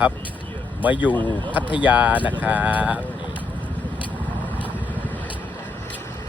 ครับ มาอยู่พัทยานะครับ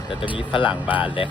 แต่ตรงนี้ฝรั่งบานเลย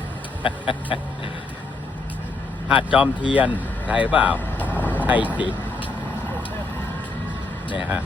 หาดจอมเทียนใช่เปล่าใช่สิเนี่ยฮะ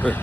เฮ้ย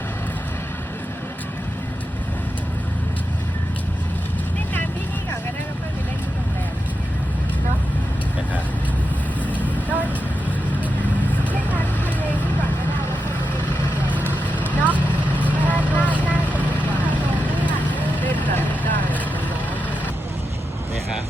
เล่นน้ำที่นี่ก่อนก็ได้แล้วค่อยไปเล่นที่โรงแรมเนาะ นะฮะ โดนเล่นน้ำทะเลที่ก่อนก็ได้แล้วค่อยไปเล่นที่โรงแรมเนาะน่าน่าน่าจะดีกว่าเล่นแบบได้ เนี่ยฮะ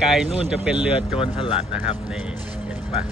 ไกลๆนู่นจะเป็นเรือโจรสลัดนะครับนี่เห็นปะ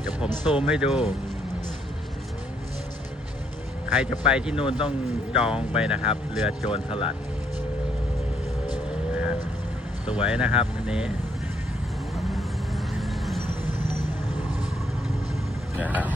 เดี๋ยวผมซูมให้ดู ใครจะไปที่นู่นต้องจองไปนะครับ เรือโจรสลัดสวยนะครับอันนี้นะครับ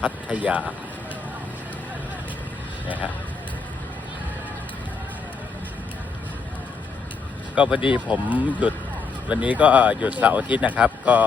พัทยานะฮะ ก็พอดีผมหยุดวันนี้ก็หยุดเสาร์อาทิตย์นะครับ ก็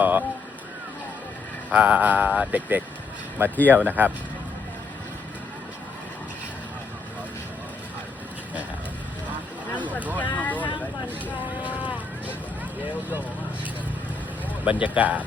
พาเด็กๆมาเที่ยวนะครับนะฮะน้ำก่อนจ้าน้ำก่อนค่ะบรรยากาศ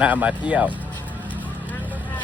น่ามาเที่ยว น้ำก่อนค่ะ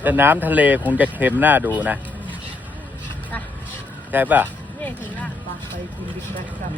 แต่น้ำทะเลคงจะเค็มน่าดูนะใช่ป่ะเนี่ยถึงละไปกินบิ๊กแบ็คกัน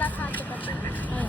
ราคาปกติเออ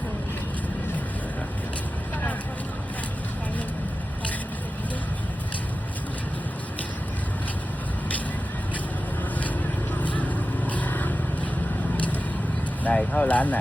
ไหนเข้าร้านไหน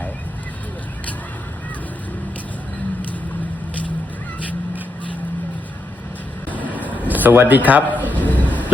วัสดีครับ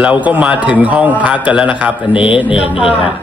เราก็มาถึงห้องพักกันแล้วนะครับ อันนี้นี่นี่ฮะ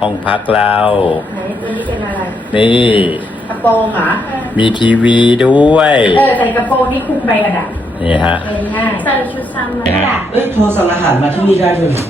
ห้องพักเราไหนตัวนี้เป็นอะไร นี่กระโปรงเหรอมีทีวีด้วยเออใส่กระโปรงนี่คลุมไปกระดาษนี่ฮะเลยง่ายใส่ชุดซ้ำนะกระฮะดาษเอ้ยโทรสั่งอาหารมาที่นี่ได้ด้วยเหรอ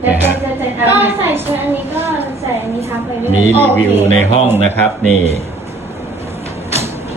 เจ๊เจ๊เจ๊เจ๊ก็เอาใส่ชุดอันนี้ก็ใส่อันนี้ทับไปเรื่อยมีรีวิวในห้องนะครับ นี่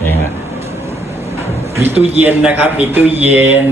นี่ฮะ มีตู้เย็นนะครับ มีตู้เย็น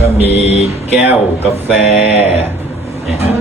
ก็มีแก้วกาแฟนี่ฮะ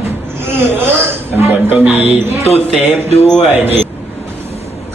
ข้างบนก็มีตู้เซฟด้วยนี่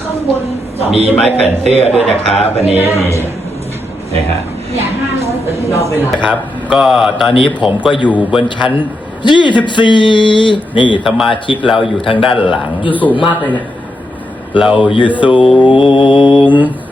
ข้างบนสองมีไม้แผ่นเสื้อด้วยนะครับอันนี้นี่นี่ฮะอย่าห้าร้อยนอกเวลานะครับ ก็ตอนนี้ผมก็อยู่บนชั้น 24 นี่สมาชิกเราอยู่ทางด้านหลัง อยู่สูงมากเลยเนี่ย เราอยู่สูง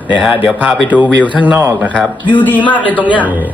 เนี่ยฮะเดี๋ยวพาไปดูวิวข้างนอกนะครับวิวดีมากเลยตรงเนี้ยนี่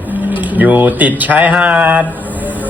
อยู่ติดชายหาด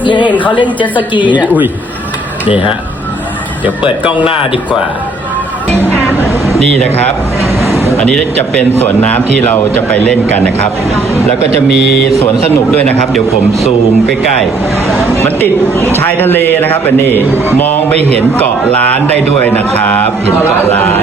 เนี่ยเห็นเขาเล่นเจ็ตสกีนี่เนี่ยอุ้ยนี่ฮะเดี๋ยวเปิดกล้องหน้าดีกว่า นี่นะครับ อันนี้จะเป็นสวนน้ำที่เราจะไปเล่นกันนะครับ แล้วก็จะมีสวนสนุกด้วยนะครับ เดี๋ยวผมซูมใกล้ๆมันติดชายทะเลนะครับ อันนี้มองไปเห็นเกาะล้านได้ด้วยนะครับ เห็นเกาะล้าน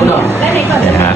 นะฮะ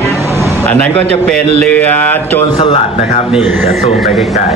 อันนั้นก็จะเป็นเรือโจรสลัดนะครับ นี่เดี๋ยวซูมไปใกล้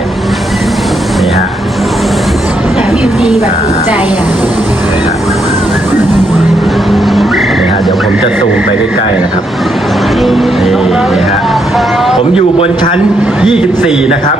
ๆนี่ฮะแต่วิวดีแบบถูกใจอะนี่ฮะนี่ฮะเดี๋ยวผมจะซูมไปใกล้ๆนะครับนี่นี่ฮะผมอยู่บนชั้น 24 นะครับ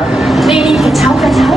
นี่นี่กระเช้ากระเช้า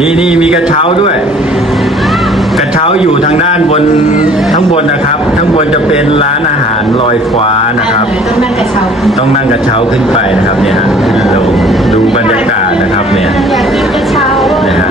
นี่นี่มีกระเช้าด้วยกระเช้าอยู่ทางด้านบนทั้งบนนะครับทั้งบนจะเป็นร้านอาหารลอยฟ้านะครับ ต้องนั่งกระเช้าต้องนั่งกระเช้าขึ้นไปนะครับเนี่ยฮะเราดูบรรยากาศนะครับเนี่ยอยากกินกระเช้าเนี่ยฮะ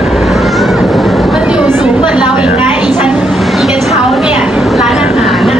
มันอยู่สูงเหมือนเราอีกนะอีชั้นอีกระเช้าเนี่ยร้านอาหารน่ะ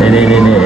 นี่นี่นี่นี่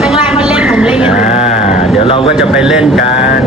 ข้างล่างมันเล่นของเล่นกันอ่าเดี๋ยวเราก็จะไปเล่นกัน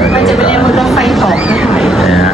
นี่มันจะไปเล่นบนรถไฟขอบนะหน่อย นะฮะ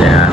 เนี่ยฮะ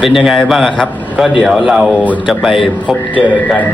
เป็นยังไงบ้างครับ ก็เดี๋ยวเราจะไปพบเจอกัน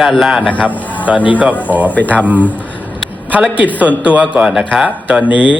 ด้านล่างนะครับ ตอนนี้ก็ขอไปทำภารกิจส่วนตัวก่อนนะครับ ตอนนี้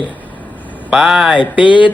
ป้ายปิด